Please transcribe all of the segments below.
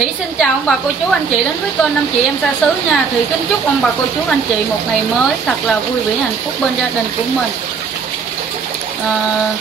Thủy xin chào ông bà cô chú anh chị đến với kênh năm chị em xa xứ nha. Thì kính chúc ông bà cô chú anh chị một ngày mới thật là vui vẻ hạnh phúc bên gia đình của mình. À,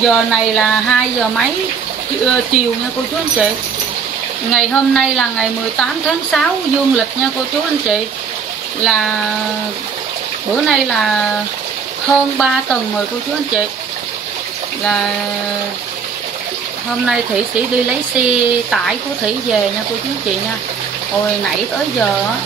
Giờ này là 2 giờ mấy ờ, chiều nha cô chú anh chị. Ngày hôm nay là ngày 18 tháng 6 dương lịch nha cô chú anh chị. Là bữa nay là hơn 3 tuần rồi cô chú anh chị. Là hôm nay thủy sĩ đi lấy xe tải của thủy về nha cô chú chị nha. Hồi nãy tới giờ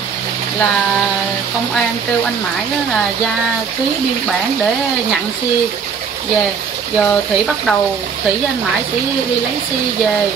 là công an kêu anh mãi đó là ra ký biên bản để nhận xe về. Giờ thủy bắt đầu thủy với anh mãi sẽ đi lấy xe về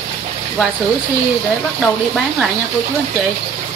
và sửa xe để bắt đầu đi bán lại nha cô chú anh chị.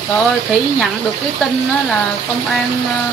Rồi thủy nhận được cái tin đó là công an ờ,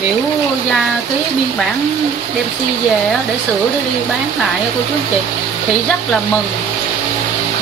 biểu ra ký biên bản đem xe về để sửa để đi bán lại cô chú anh chị, thì rất là mừng.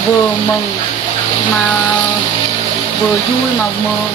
Vừa mừng mà vừa vui mà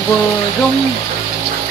vừa rung.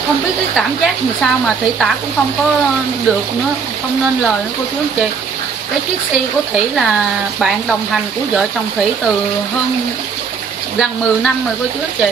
Không biết cái cảm giác làm sao mà thị tả cũng không có được nữa, không nên lời nữa, cô chú anh chị. Cái chiếc xe của thủy là bạn đồng hành của vợ chồng thủy từ hơn gần 10 năm rồi, cô chú anh chị.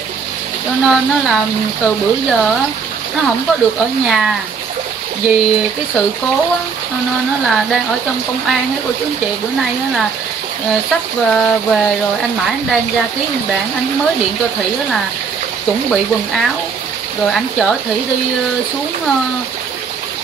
Cho nên nó là từ bữa giờ nó không có được ở nhà. Vì cái sự cố á, nó, nó là đang ở trong công an ấy cô chú anh chị bữa nay á là uh, sắp về, về rồi anh mãi anh đang ra ký biên bản anh mới điện cho thủy là chuẩn bị quần áo. Rồi anh chở thủy đi uh, xuống uh,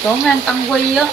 chỗ ngang tăng quy á.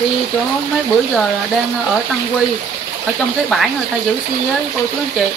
Đi chỗ mấy bữa giờ là đang ở tăng quy ở trong cái bãi người ta giữ xe á cô chú anh chị.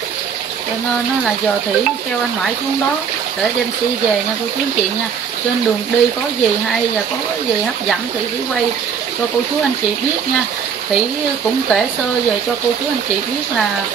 Cho nên nó là giờ thủy theo anh mãi xuống đó để đem xe về nha cô chú anh chị nha trên đường đi có gì hay và có gì hấp dẫn thì cứ quay cho cô chú anh chị biết nha. Thủy cũng kể sơ về cho cô chú anh chị biết là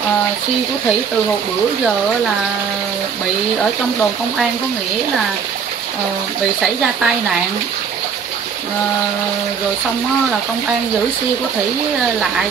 ờ, à, si của thủy từ hồi bữa giờ là bị ở trong đồn công an có nghĩa là uh, bị xảy ra tai nạn. Uh, rồi xong đó là công an giữ si của thủy lại.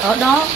Ở đó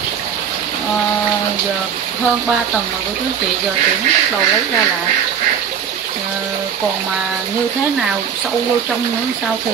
uh, giờ hơn 3 tuần mà cô chú anh chị giờ chuyển bắt đầu lấy ra lại còn mà như thế nào sâu vô trong nữa sao thì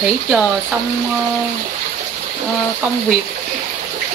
thủy chờ xong uh, uh, công việc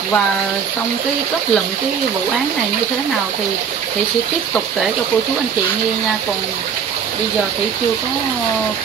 và xong cái kết luận cái vụ án này như thế nào thì thủy sẽ tiếp tục kể cho cô chú anh chị nghe nha. Còn bây giờ thủy chưa có uh,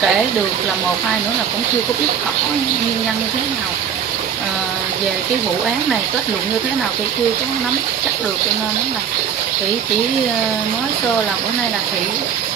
kể được là một hai nữa là cũng chưa có biết rõ nguyên nhân như thế nào về cái vụ án này kết luận như thế nào thì chưa có nắm chắc được cho nên là chị chỉ ờ, nói sơ là bữa nay là chị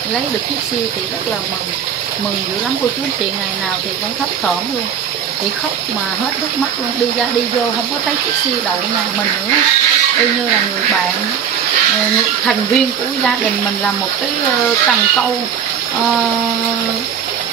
lấy được chiếc xe thì rất là mừng. Mừng dữ lắm cô chú anh chị ngày nào thì cũng thấp thỏm luôn. Chị khóc mà hết nước mắt luôn đi ra đi vô không có thấy chiếc xe đậu nhà mình nữa. Y như là người bạn ờ, thành viên của gia đình mình là một cái ờ, cần câu uh,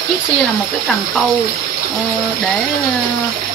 chiếc xe là một cái cần câu uh, để uh,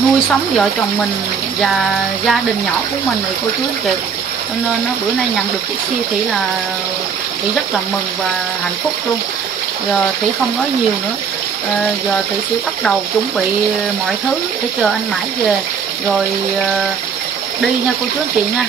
nuôi sống vợ chồng mình và gia đình nhỏ của mình rồi cô chú anh chị. Cho nên nó bữa nay nhận được chiếc xe thì là thì rất là mừng và hạnh phúc luôn. Giờ thì không nói nhiều nữa. À, giờ thì sẽ bắt đầu chuẩn bị mọi thứ để chờ anh mãi về. Rồi à, đi nha cô chú anh chị nha.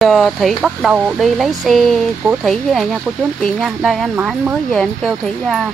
Giờ thủy bắt đầu đi lấy xe của thủy về nha cô chú anh chị nha. Đây anh mãi anh mới về anh kêu thủy ra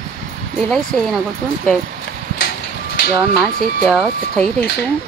đi lấy xe nè cô chú anh chị giờ anh mãi sẽ chở thủy đi xuống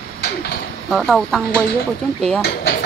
ở đâu tăng quy với cô chú anh chị ạ à.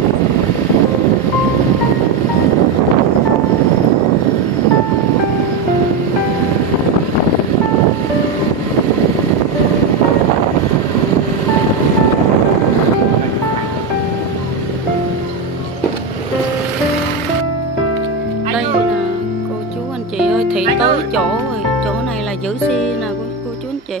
Tới chỗ rồi chỗ này là giữ xe nè cô, cô chú anh chị.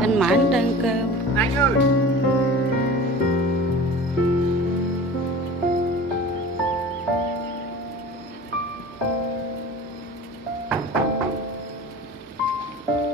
Anh mãi anh đang kêu. Anh ơi.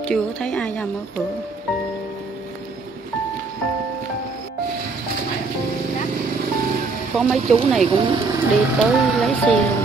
Chưa thấy ai ra mở cửa cửa. Có mấy chú này cũng đi tới lấy xe luôn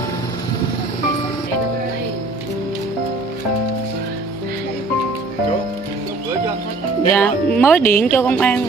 dạ mới điện cho công an.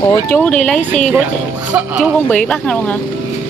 Ủa chú đi lấy xe của chú cũng bị bắt luôn hả?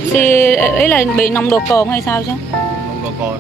Xe ý là bị nồng độ cồn hay sao chứ? Không có còn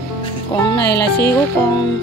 còn này là xe của con.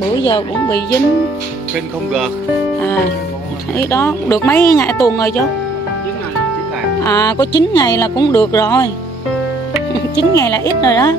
Bữa giờ cũng bị dính. Kinh không gờ à ý đó được mấy ngày tuần rồi chứ? À có 9 ngày là cũng được rồi. 9 ngày là ít rồi đó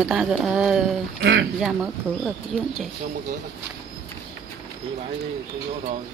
người ta ờ, ra mở cửa cô chú anh chị Không có cửa thôi. Chị bãi đi tôi vô rồi.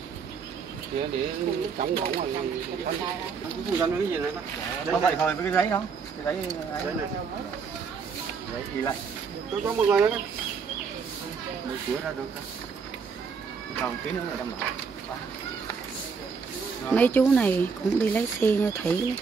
Thì để chống cổng rồi Không dám cái gì nữa Có vậy thôi với cái giấy đó. Cái giấy Đấy này. Giấy ghi lại. Tôi có một người nữa Mở cửa ra được. Còn tí nữa là đâm bảo mấy chú này cũng đi lấy xe như thủy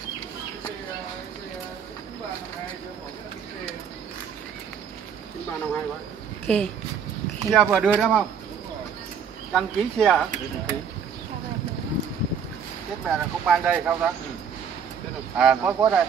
Quá kìa Xe vừa đưa đó không? Đăng ký xe hả? Chiếc này là không mang đây sao ta? À có có đây.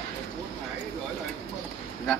Dạ.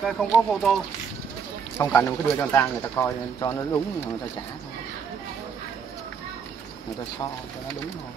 Cái không có photo. Không cần đâu, cứ đưa cho người ta, người ta coi cho nó đúng rồi người ta trả thôi. Người ta so cho nó đúng thôi.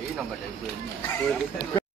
Ý là mình để người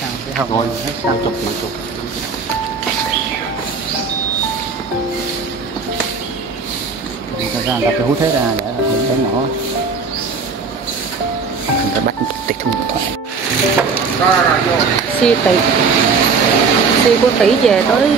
sao? Cái hồng rồi hết sao? chục mấy chục người ta ra tập cái hút hết ra để để nhỏ người ta bắt tịch thu điện thoại. Xe tỷ xe của tỷ về tới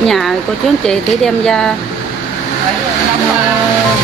nhà cô chú anh chị tỷ đem ra. Ờ,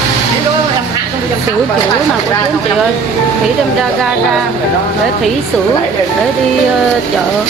sửa chữa mà cô chú anh chị ơi. Thủy đem ra ga ra. Để thủy sửa để đi uh, chợ.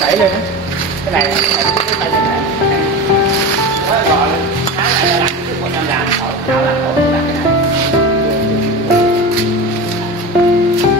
Đẩy lên cái này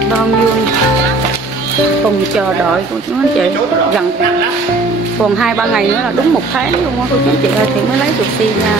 bao cùng chờ đợi cô chú anh chị. Gần còn hai ba ngày nữa là đúng một tháng luôn á. Cô chú anh chị ơi thì mới lấy được xi nha.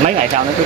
Mấy ngày sau nó cứ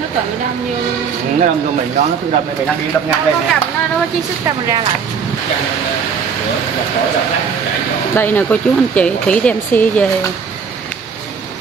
nó cần đâm như nó đâm vô mình đó nó cứ đâm mình đang đi đâm ngang đây có nè. cầm nó nó có chiếc sức camera lại. Đây nè cô chú anh chị thủy đem xe về.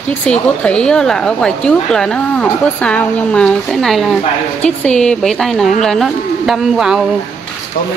Chiếc xe của thủy á là ở ngoài trước là nó không có sao nhưng mà cái này là chiếc xe bị tai nạn là nó đâm vào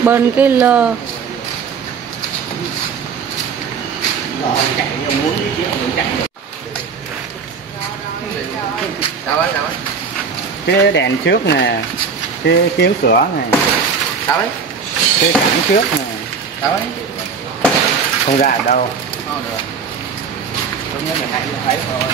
bên cái lơ sợ chạy ông muốn đi chứ ông chạy đâu ấy đâu ấy cái đèn trước nè, cái kiếm cửa này đâu ấy? cái cản trước nè đâu ấy? không ra ở đâu Không được Tôi nhớ mình hãy thấy rồi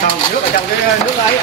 không nước ở trong cái, nước ấy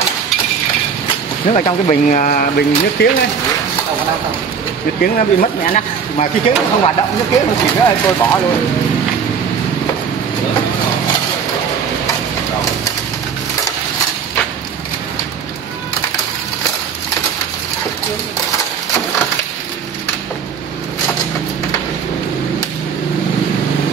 nước ở trong cái bình à, bình nước tiếng ấy cái kiến nó bị mất mẹ nó mà cái kiến nó không hoạt động cái kiến nó chỉ nữa tôi bỏ luôn.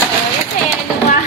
Ờ, cái xe đi qua.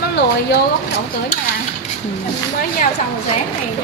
Nó lùi vô góc chỗ cửa nhà. Em mới giao xong rồi sáng này. Chứ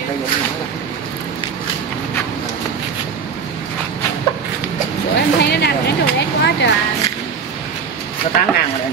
bữa em thấy nó đang cái đồ ghét quá trời. Nó tán ngang vào đây.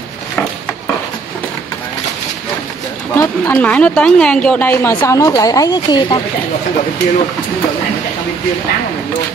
Nó anh mãi nó tán ngang vô đây mà sao nó lại ấy cái kia ta? Sang đường bên kia luôn Cái đường này nó chạy sang bên kia nó tán vào mình luôn.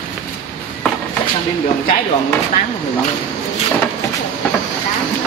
Chạy sang bên đường trái đường nó tán vào mình luôn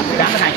cái đám nó hay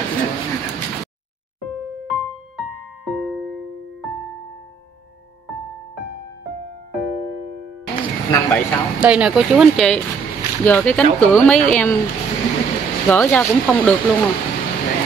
đây nè cô chú anh chị. Giờ cái cánh cửa mấy em gỡ ra cũng không được luôn rồi.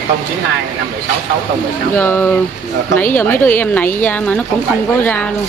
Không chín hai năm bảy sáu sáu không bảy sáu. Giờ nãy giờ mấy đứa em nãy ra mà nó cũng không có ra luôn.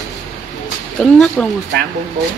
Cứng ngắc luôn rồi tám bốn bốn.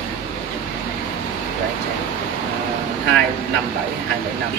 Hai năm bảy hai bảy năm.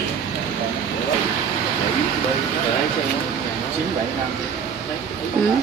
Chín bảy năm. Ừ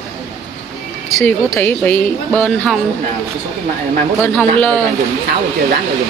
xi của thủy bị bên hông nào cái Bên hông lơ. dùng sáu chưa dán rồi dùng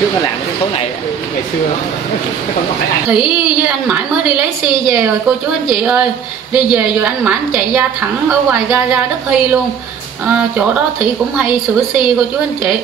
trước nó làm cái số này ngày xưa không có phải ai Thủy với anh Mãi mới đi lấy xe về rồi cô chú anh chị ơi. Đi về rồi anh Mãi anh chạy ra thẳng ở ngoài gara Đức Hy luôn. À, Chỗ đó Thủy cũng hay sửa xe cô chú anh chị.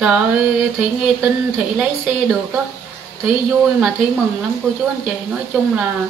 Trời ơi Thủy nghe tin Thủy lấy xe được á. Thủy vui mà Thủy mừng lắm cô chú anh chị. Nói chung là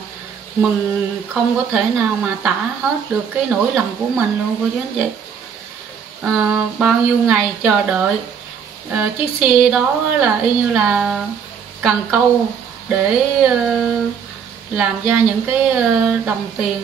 mừng không có thể nào mà tả hết được cái nỗi lòng của mình luôn cô chú anh chị. À, Bao nhiêu ngày chờ đợi. À, chiếc xe đó là y như là cần câu để uh, làm ra những cái uh, đồng tiền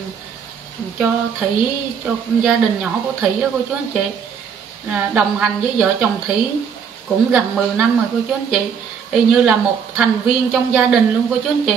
cho thủy cho gia đình nhỏ của thủy đó cô chú anh chị. À, đồng hành với vợ chồng thủy cũng gần 10 năm rồi cô chú anh chị. Y như là một thành viên trong gia đình luôn cô chú anh chị.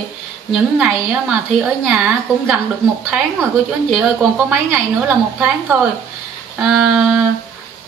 Những ngày mà thi ở nhà cũng gần được một tháng rồi cô chú anh chị ơi. Còn có mấy ngày nữa là một tháng thôi. À,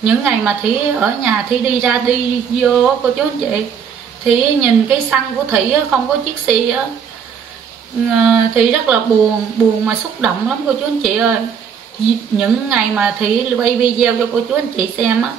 những ngày mà thủy ở nhà thủy đi ra đi vô cô chú anh chị. Thì nhìn cái xăng của thủy không có chiếc xe á. À, Thì rất là buồn buồn mà xúc động lắm cô chú anh chị ơi. Những ngày mà thủy quay video cho cô chú anh chị xem á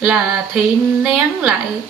là thủy nén lại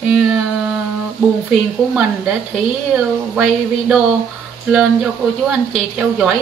uh, buồn phiền của mình để thủy uh, ờ, quay video lên cho cô chú anh chị theo dõi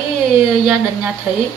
ờ, gia đình nhà thủy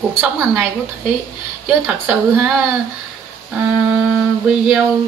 cuộc sống hàng ngày của thủy chứ thật sự ha uh, video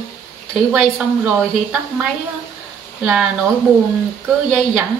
thủy quay xong rồi thì tắt máy đó, là nỗi buồn cứ dây dẳng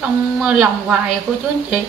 trong lòng hoài của chú anh chị.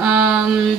Uh,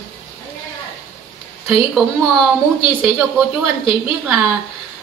thủy cũng ờ, muốn chia sẻ cho cô chú anh chị biết là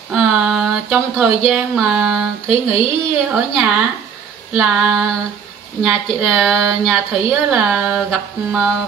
à, trong thời gian mà thủy nghỉ ở nhà là nhà chị ờ, nhà thủy là gặp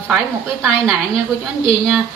phải một cái tai nạn nha cô chú anh chị nha.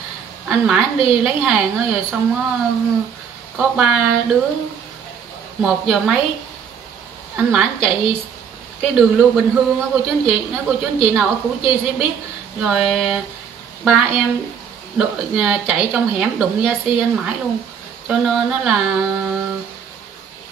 Anh mãi anh đi lấy hàng rồi xong có ba đứa một giờ mấy anh mãi anh chạy cái đường Lưu Bình Hương á cô chú anh chị. Nếu cô chú anh chị nào ở Củ Chi sẽ biết. Rồi ba em đội, à, chạy trong hẻm đụng da si anh mãi luôn. Cho nên nó là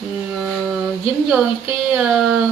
ừ, dính vô cái ờ,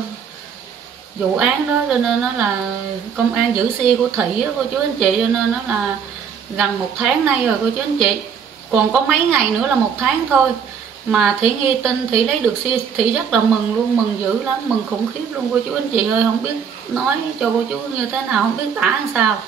vụ án đó cho nên nó là công an giữ xe của thị đó, cô chú anh chị cho nên nó là gần một tháng nay rồi cô chú anh chị. Còn có mấy ngày nữa là một tháng thôi. Mà thủy nghe tin thủy lấy được xe thủy rất là mừng luôn mừng dữ lắm mừng khủng khiếp luôn cô chú anh chị ơi. Không biết nói cho cô chú như thế nào không biết tả làm sao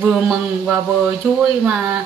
vừa mừng và vừa vui mà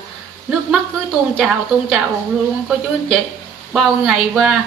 nước mắt cứ tuôn trào tuôn trào luôn cô chú anh chị. Bao ngày qua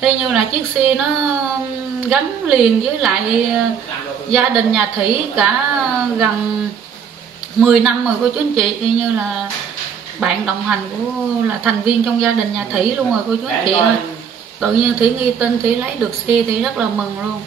đây như là chiếc xe nó gắn liền với lại ờ, gia đình nhà thủy cả gần 10 năm rồi cô chú anh chị. Y như là bạn đồng hành của là thành viên trong gia đình nhà thủy luôn rồi cô chú anh chị ơi tự nhiên thủy nghi tin thủy lấy được xe thì rất là mừng luôn.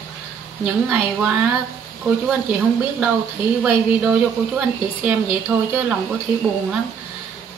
Những ngày qua cô chú anh chị không biết đâu thủy quay video cho cô chú anh chị xem vậy thôi chứ lòng của thủy buồn lắm.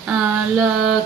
À,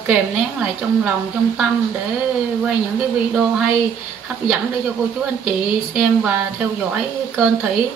kèm nén lại trong lòng trong tâm để quay những cái video hay hấp dẫn để cho cô chú anh chị xem và theo dõi kênh thủy.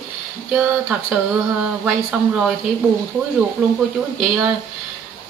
Chứ thật sự ờ, quay xong rồi thì buồn thúi ruột luôn cô chú anh chị ơi.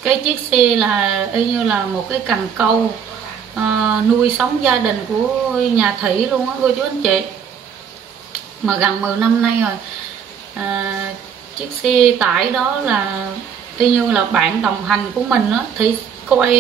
Cái chiếc xe là y như là một cái cần câu à, nuôi sống gia đình của nhà thủy luôn á cô chú anh chị mà gần 10 năm nay rồi. À, chiếc xe tải đó là tuy như là bạn đồng hành của mình đó thì coi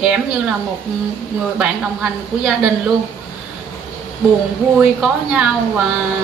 em như là một người bạn đồng hành của gia đình luôn. Buồn vui có nhau và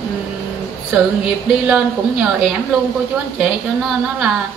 um, sự nghiệp đi lên cũng nhờ em luôn cô chú anh chị. Cho nên nó là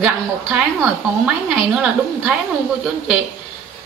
gần một tháng rồi còn mấy ngày nữa là đúng một tháng luôn cô chú anh chị.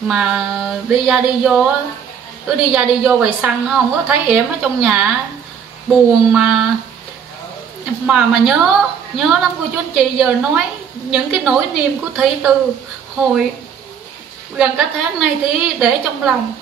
Mà đi ra đi vô cứ đi ra đi vô vậy xăng nó không có thấy em ở trong nhà. Buồn mà mà mà nhớ nhớ lắm cô chú anh chị. Giờ nói những cái nỗi niềm của thị từ hồi gần cả tháng nay thì để trong lòng.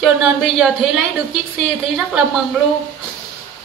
Cho nên bây giờ thì lấy được chiếc xe thì rất là mừng luôn.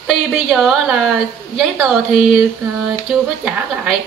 Tuy bây giờ là giấy tờ thì ờ, chưa có trả lại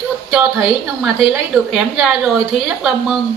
cho, cho thủy nhưng mà thì lấy được ẻm ra rồi thì rất là mừng.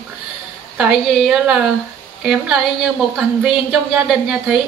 Tại vì là em là như một thành viên trong gia đình nhà thị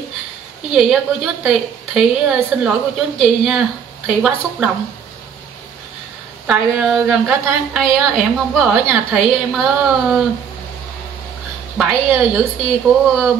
cái gì á cô chú Thị, Thị ờ, xin lỗi cô chú anh chị nha thị quá xúc động. Tại ờ, gần cả tháng nay á em không có ở nhà thị em ở ờ, bãi giữ xe của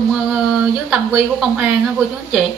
dưới tầng quy của công an á cô chú anh chị.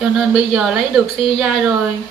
Cho nên bây giờ lấy được xe ra rồi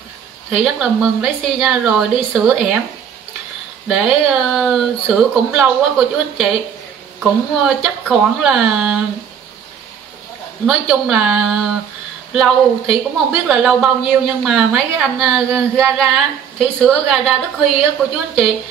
thị rất là mừng lấy xe ra rồi đi sửa ẻm. Để uh, sửa cũng lâu quá cô chú anh chị cũng ờ, chắc khoảng là nói chung là lâu thì cũng không biết là lâu bao nhiêu nhưng mà mấy cái anh ờ, gara thủy sửa gara đức huy á cô chú anh chị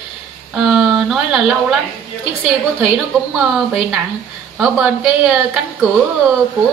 uh, nói là lâu lắm. Chiếc xe của thủy nó cũng uh, bị nặng. Ở bên cái cánh cửa của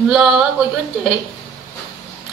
lơ á cô chú anh chị.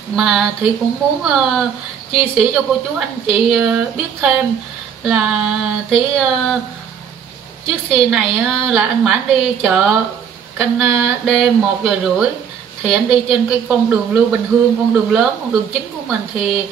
Mà thủy cũng muốn uh, chia sẻ cho cô chú anh chị uh, biết thêm là thủy uh, chiếc xe này ờ, là anh mãn đi chợ canh ờ, đêm một giờ rưỡi. Thì anh đi trên cái con đường Lưu Bình Hương con đường lớn con đường chính của mình. Thì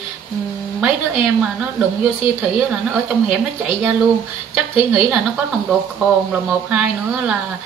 mấy đứa em mà nó đụng vô xe thủy là nó ở trong hẻm nó chạy ra luôn. Chắc thủy nghĩ là nó có nồng độ cồn là một hai nữa là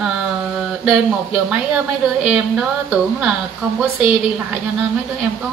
uh, đêm một giờ mấy mấy đứa em đó tưởng là không có xe đi lại cho nên mấy đứa em có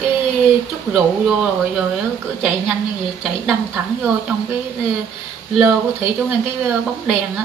cái chút rượu vô rồi rồi cứ chạy nhanh như vậy chạy đâm thẳng vô trong cái ờ, lơ của thủy chú ngang cái ờ, bóng đèn á.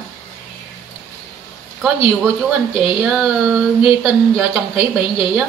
Có nhiều cô chú anh chị uh, nghi tin vợ chồng thủy bị gì á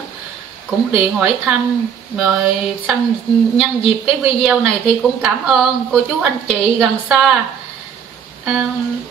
cũng điện hỏi thăm rồi săn nhân dịp cái video này thì cũng cảm ơn cô chú anh chị gần xa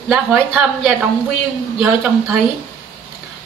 đã hỏi thăm và động viên vợ chồng thủy.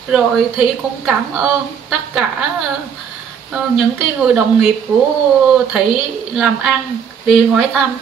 Rồi thủy cũng cảm ơn tất cả uh, Ờ, những cái người đồng nghiệp của thị làm ăn thì hỏi thăm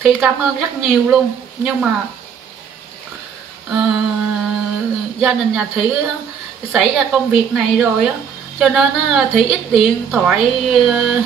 thì cảm ơn rất nhiều luôn. Nhưng mà uh, gia đình nhà thủy xảy ra công việc này rồi á cho nên uh, thủy ít điện thoại uh,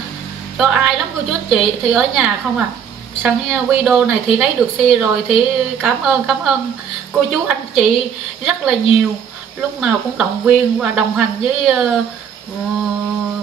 cho ai lắm cô chú anh chị thì ở nhà không à. Sẵn video này thì lấy được xe rồi thì cảm ơn cảm ơn cô chú anh chị rất là nhiều. Lúc nào cũng động viên và đồng hành với uh, Ờ,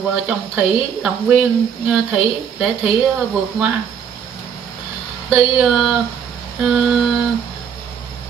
vợ chồng thủy động viên ờ, thủy để thủy ờ, vượt qua. Tuy uh, uh,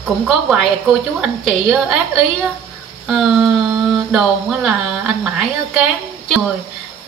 cũng có vài cô chú anh chị uh, ác ý uh, đồn là anh mãi cán. Chứ người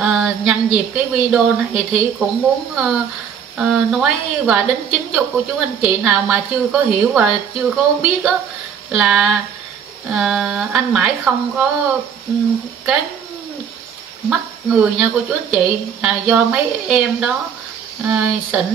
uh, nhân dịp cái video này thì cũng muốn uh, uh, nói và đến chính cho cô chú anh chị nào mà chưa có hiểu và chưa có biết uh, là uh, anh mãi không có ừ, um, cái mắt người nha cô chú anh chị. Là do mấy em đó à, xỉn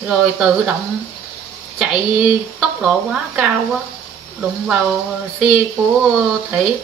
rồi tự động chạy tốc độ quá cao quá đụng vào xe của thủy.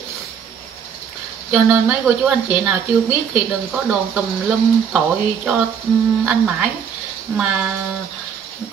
Cho nên mấy cô chú anh chị nào chưa biết thì đừng có đồn tùm lum tội cho ừ, anh mãi mà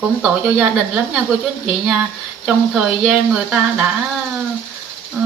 cũng tội cho gia đình lắm nha cô chú anh chị nha. Trong thời gian người ta đã uh,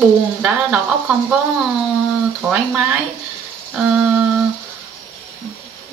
buồn đã đầu óc không có thoải mái uh,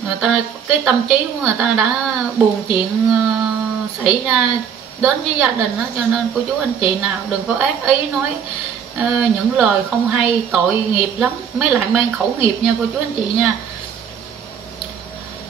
người ta cái tâm trí của người ta đã buồn chuyện uh, xảy ra đến với gia đình đó cho nên cô chú anh chị nào đừng có ác ý nói uh, những lời không hay tội nghiệp lắm mấy lại mang khẩu nghiệp nha cô chú anh chị nha.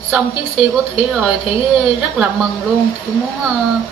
Xong chiếc xe của thủy rồi thủy rất là mừng luôn thủy muốn uh,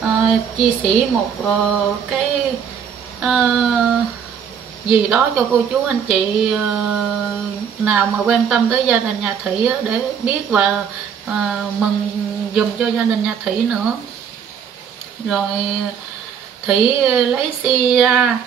uh, chia sẻ một uh, cái uh, gì đó cho cô chú anh chị uh, nào mà quan tâm tới gia đình nhà thủy để biết và uh, mừng dùm cho gia đình nhà thủy nữa. Rồi thủy lấy si ra.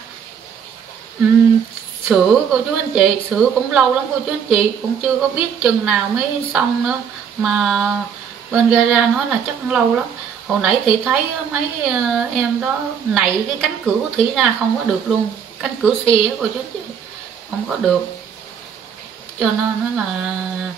Um, sửa cô chú anh chị sửa cũng lâu lắm cô chú anh chị cũng chưa có biết chừng nào mới xong nữa. Mà bên gara nói là chắc lâu lắm hồi nãy thì thấy mấy ờ, em đó nảy cái cánh cửa của thủy ra không có được luôn. Cánh cửa xe của chú không có được. Cho nên nó là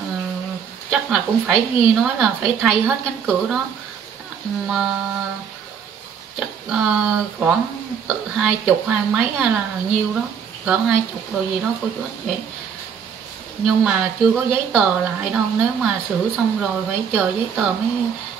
uh, chắc là cũng phải nghi nói là phải thay hết cánh cửa đó. Mà chắc uh, khoảng từ hai chục hai mấy hay là nhiêu đó. Cỡ hai chục rồi gì đó cô chú anh chị nhưng mà chưa có giấy tờ lại đâu. Nếu mà sửa xong rồi phải chờ giấy tờ mới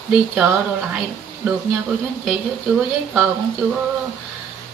đi chợ rồi lại được nha cô chú anh chị. Chứ chưa có giấy tờ cũng chưa có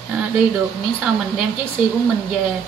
à, đi được. Miễn sao mình đem chiếc xe của mình về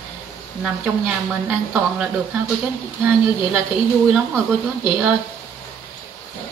nằm trong nhà mình an toàn là được ha cô chú anh chị. Ha như vậy là thủy vui lắm rồi cô chú anh chị ơi.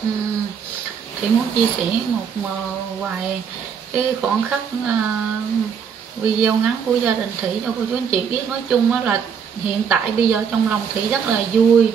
Uhm, thủy muốn chia sẻ một vài cái khoảnh khắc uh, video ngắn của gia đình thủy cho cô chú anh chị biết. Nói chung là hiện tại bây giờ trong lòng thủy rất là vui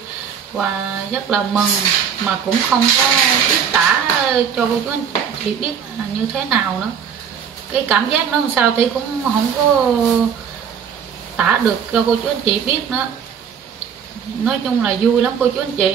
và rất là mừng mà cũng không có biết tả cho cô chú anh chị biết là như thế nào nữa. Cái cảm giác nó làm sao thì cũng không có tả được cho cô chú anh chị biết nữa. Nói chung là vui lắm cô chú anh chị.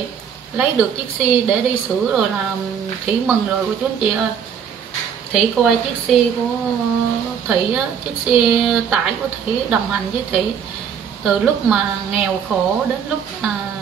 Lấy được chiếc xe để đi sửa rồi là thủy mừng rồi cô chú anh chị ơi. Thủy coi chiếc xe của thủy á, chiếc xe tải của thủy đồng hành với thủy từ lúc mà nghèo khổ đến lúc à,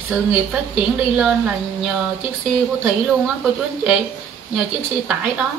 sự nghiệp phát triển đi lên là nhờ chiếc xe của thủy luôn á cô chú anh chị nhờ chiếc xe tải đó.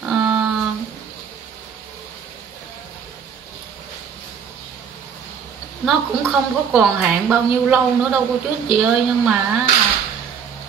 À, nó cũng không có còn hạn bao nhiêu lâu nữa đâu cô chú anh chị ơi nhưng mà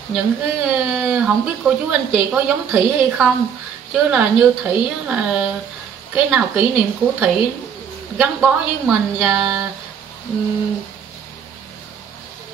những cái không biết cô chú anh chị có giống thủy hay không. Chứ là như thủy là cái nào kỷ niệm của thủy gắn bó với mình và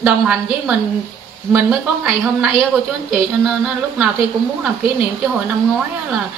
đồng hành với mình mình mới có ngày hôm nay á cô chú anh chị. Cho nên á, lúc nào thì cũng muốn làm kỷ niệm chứ hồi năm ngoái á là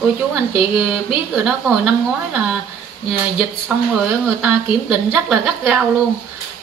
cô chú anh chị biết rồi đó hồi năm ngoái là à, dịch xong rồi người ta kiểm định rất là gắt gao luôn.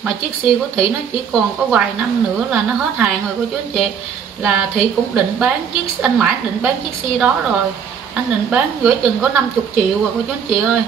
Mà chiếc xe của Thị nó chỉ còn có vài năm nữa là nó hết hàng rồi cô chú anh chị. Là Thị cũng định bán chiếc anh mãi định bán chiếc xe đó rồi. Anh định bán gửi chừng có 50 triệu rồi cô chú anh chị ơi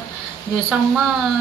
rồi xong ờ,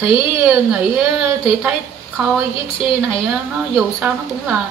thì nghĩ thì thấy khôi chiếc xe này ờ, nó dù sao nó cũng là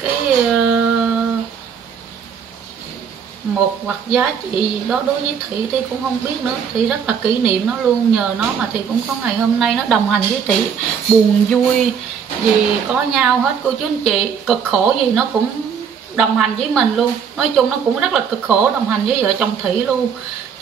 cái ờ, một hoặc giá trị gì đó. Đối với thị thì cũng không biết nữa. Thị rất là kỷ niệm nó luôn. Nhờ nó mà thị cũng có ngày hôm nay nó đồng hành với thị buồn, vui gì có nhau hết. Cô chú anh chị, cực khổ gì nó cũng đồng hành với mình luôn. Nói chung nó cũng rất là cực khổ đồng hành với vợ chồng thủy luôn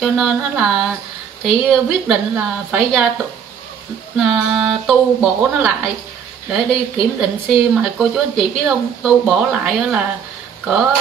cho nên nó là thị quyết định là phải ra tu, à, tu bổ nó lại để đi kiểm định xem mà cô chú anh chị biết không? Tu bổ lại là cỡ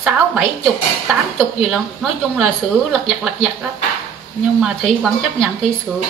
sáu bảy chục tám chục gì lắm nói chung là sửa lặt vặt lặt vặt á. Nhưng mà thị vẫn chấp nhận thị sửa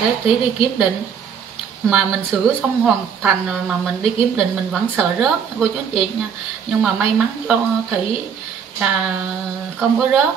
để thị đi kiểm định. Mà mình sửa xong hoàn thành rồi mà mình đi kiểm định mình vẫn sợ rớt cô chú anh chị nha. Nhưng mà may mắn cho thị là không có rớt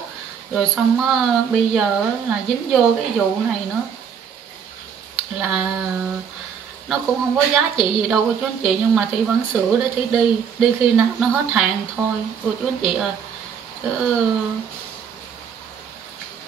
rồi xong á, bây giờ là dính vô cái vụ này nữa. Là nó cũng không có giá trị gì đâu cô chú anh chị nhưng mà thì vẫn sửa để thì đi. Đi khi nào nó hết hàng thôi. Cô chú anh chị ơi. Chứ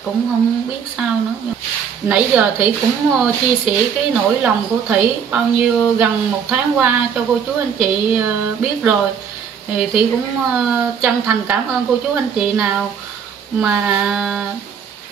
cũng không biết sao nữa. Nãy giờ thủy cũng ờ, chia sẻ cái nỗi lòng của thủy bao nhiêu gần một tháng qua cho cô chú anh chị ờ, biết rồi. Thì thủy cũng chân thành cảm ơn cô chú anh chị nào mà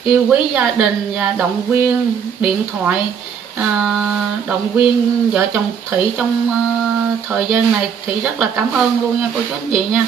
yêu quý gia đình và động viên điện thoại à, động viên vợ chồng Thủy trong à, thời gian này. Thủy rất là cảm ơn luôn nha cô chú anh chị nha.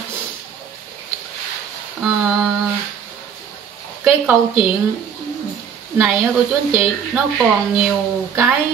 À, cái câu chuyện này cô chú anh chị nó còn nhiều cái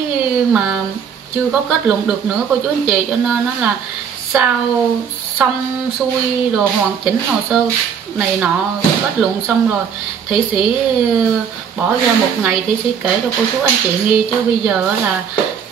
mà chưa có kết luận được nữa cô chú anh chị cho nên nó là sau xong xuôi rồi hoàn chỉnh hồ sơ này nọ kết luận xong rồi thì sĩ ờ, bỏ ra một ngày thì sĩ kể cho cô chú anh chị nghe. Chứ bây giờ là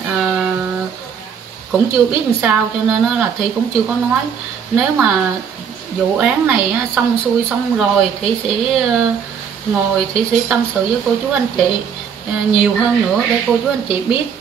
à, cũng chưa biết làm sao cho nên là thị cũng chưa có nói. Nếu mà vụ án này xong xuôi xong rồi thì sẽ ờ, ngồi thì sẽ tâm sự với cô chú anh chị nhiều hơn nữa để cô chú anh chị biết.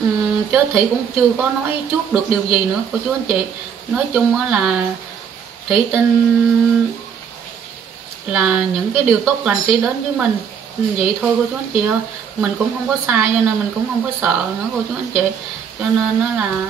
Ừ, chứ thủy cũng chưa có nói trước được điều gì nữa cô chú anh chị. Nói chung là thủy tin là những cái điều tốt lành sẽ đến với mình. Ừ, vậy thôi cô chú anh chị ơi. Mình cũng không có sai cho nên mình cũng không có sợ nữa cô chú anh chị. Cho nên nó là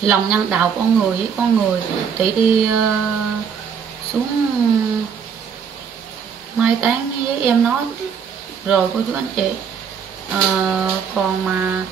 lòng nhân đạo con người với con người. Thủy đi uh, xuống mai táng với em nói. Rồi cô chú anh chị à, còn mà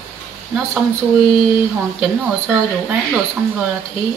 nó xong xuôi hoàn chỉnh hồ sơ vụ án rồi xong rồi là thủy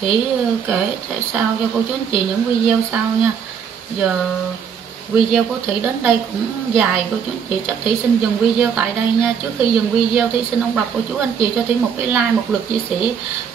sẽ kể tại sao cho cô chú anh chị những video sau nha. Giờ video của Thủy đến đây cũng dài, cô chú anh chị chắc Thủy xin dừng video tại đây nha. Trước khi dừng video, Thủy xin ông bà cô chú anh chị cho Thủy một cái like, một lượt chia sẻ.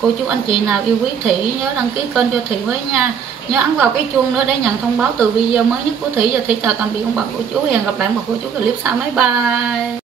Cô chú anh chị nào yêu quý Thủy, nhớ đăng ký kênh cho Thủy với nha. Nhớ ấn vào cái chuông nữa để nhận thông báo từ video mới nhất của Thủy. Và Thủy chào tạm biệt ông bà cô chú, hẹn gặp lại một cô chú clip sau. Máy bye.